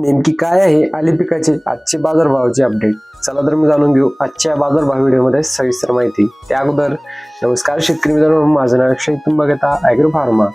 नेमकी काय आहे आली पिकाचे आजचे बाजारभावाचे अपडेट चला तर मी जाणून घेऊ आजच्या बाजारभाव व्हिडिओमध्ये सविस्तर माहिती. त्या अगोदर नमस्कार शेतकरी मित्रांनो माझं नाव अक्षय तुम्ही बघता ॲग्रो फार्मा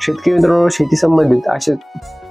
शेतकरी मित्रांनो शेती संबंधित असे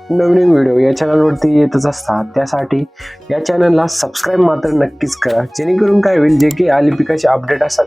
नवीन व्हिडिओ या चॅनलवरती येतच असतात. त्यासाठी या चॅनलला सबस्क्राईब मात्र नक्कीच करा. जेणेकरून काय होईल जे की आली पिकाचे अपडेट असतात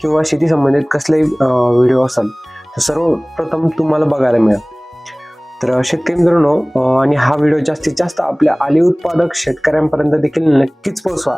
किंवा शेती संबंधित कसलेही व्हिडिओ असाल तर सर्वप्रथम तुम्हाला बघायला मिळेल. तर शेतकरी मित्रांनो आणि हा व्हिडिओ जास्तीत जास्त आपल्या आली उत्पादक शेतकऱ्यांपर्यंत देखील नक्कीच पोहोचवा.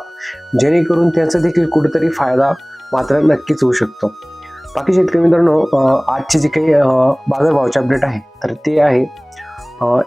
जेणेकरून त्याचा देखील कुठेतरी फायदा मात्र नक्कीच होऊ शकतो. बाकी शेतकरी मित्रांनो आजचे जे काही अं, बाजारभावाचे अपडेट आहे तर ते आहे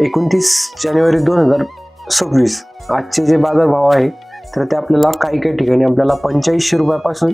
एकोणतीस जानेवारी दोन हजार सव्वीस. आजचे जे बाजारभाव आहे तर ते आपल्याला काही काही ठिकाणी आपल्याला पंच्याऐंशी रुपयापासून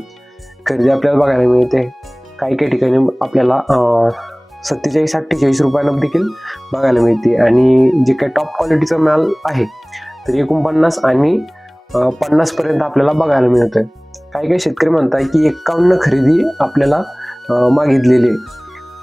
खरेदी आपल्याला बघायला मिळते. काही काही ठिकाणी आपल्याला सत्तेचाळीस अठ्ठेचाळीस रुपयाला देखील बघायला मिळते. आणि जे काही टॉप क्वालिटीचा माल आहे तर एकोणपन्नास आणि पन्नासपर्यंत पन्नास पर्यंत आपल्याला बघायला मिळतोय. काही काही शेतकरी म्हणतात की एकावन्न खरेदी आपल्याला मागितलेली आहे.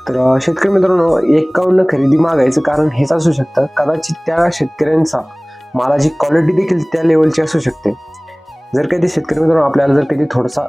तर शेतकरी मित्रांनो एकावन्न खरेदी मागायचं कारण हेच असू शकतं. कदाचित त्या शेतकऱ्यांचा मालाची क्वालिटी देखील त्या लेवलची असू शकते. जर कधी शेतकरी मित्रांनो आपल्याला जर कधी थोडासा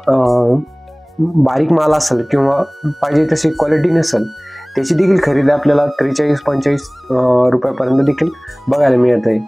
बारीक माल असेल किंवा पाहिजे तशी क्वालिटी नसेल त्याची देखील खरेदी आपल्याला त्रेचाळीस पंचेचाळीस रुपयापर्यंत देखील बघायला मिळत आहे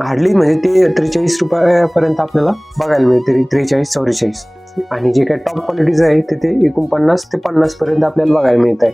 हार्डली म्हणजे ते त्रेचाळीस रुपयापर्यंत आपल्याला बघायला मिळते त्रेचाळीस चौवेचाळीस. आणि जे काही टॉप क्वालिटीचं आहे ते ते एकोणपन्नास ते पन्नास पर्यंत आपल्याला बघायला मिळत आहे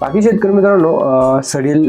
बाकी शेतकरी मित्रांनो सडील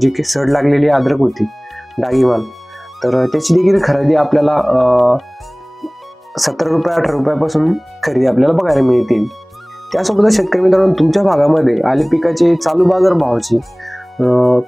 जे काही सड लागलेली अद्रक होती डागीमाल तर त्याची देखील खरेदी आपल्याला सतरा रुपये अठरा रुपयापासून खरेदी आपल्याला बघायला मिळतील. त्यासोबतच शेतकरी मित्रांनो तुमच्या भागामध्ये आले पिकाचे चालू बाजार भावाचे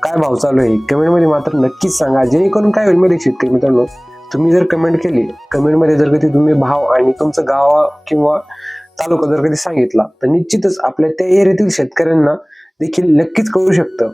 काय भाव चालू आहे? कमेंटमध्ये मात्र नक्कीच सांगा. जेणेकरून काय होईल मध्ये शेतकरी मित्रांनो? तुम्ही जर कमेंट केली कमेंटमध्ये जर कधी तुम्ही भाव आणि तुमचं गाव किंवा तालुका जर कधी सांगितला तर निश्चितच आपल्या त्या एरियातील शेतकऱ्यांना देखील नक्कीच कळू शकतं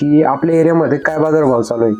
की आपल्या एरियामध्ये काय बाजारभाव चालू आहे.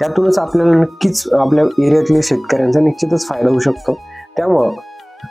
त्यातूनच आपल्याला नक्कीच आपल्या एरियातल्या शेतकऱ्यांचा निश्चितच फायदा होऊ शकतो. त्यामुळं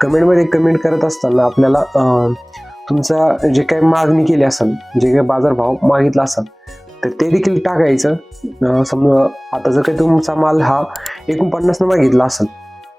कमेंटमध्ये कमेंट करत असताना आपल्याला तुमचा जे काही मागणी केली असेल जे काही बाजारभाव मागितला असेल तर ते देखील टाकायचं. समजा आता जर काही तुमचा माल हा एकोणपन्नासनं मागितला असेल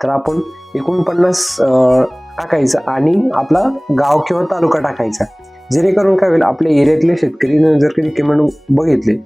तर आपण एकोणपन्नास टाकायचं आणि आपला गाव किंवा तालुका टाकायचा. जेणेकरून काय होईल आपल्या एरियातले शेतकरी जर काही कमेंट बघितले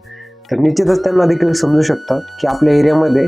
तर निश्चितच त्यांना देखील समजू शकतं की आपल्या एरियामध्ये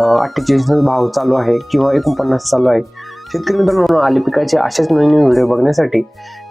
अठ्ठेचाळीस भाव चालू आहे किंवा एकोणपन्नास चालू आहे. शेतकरी मित्रांनो आली पिकाचे असेच नवीन नवीन व्हिडिओ बघण्यासाठी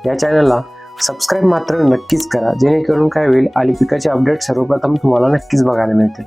या चॅनलला सबस्क्राईब मात्र नक्कीच करा जेणेकरून काय होईल आली पिकाचे अपडेट सर्वप्रथम तुम्हाला नक्कीच बघायला मिळतील.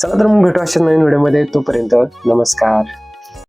चला तर मग भेटू अशाच नवीन व्हिडिओमध्ये तोपर्यंत नमस्कार.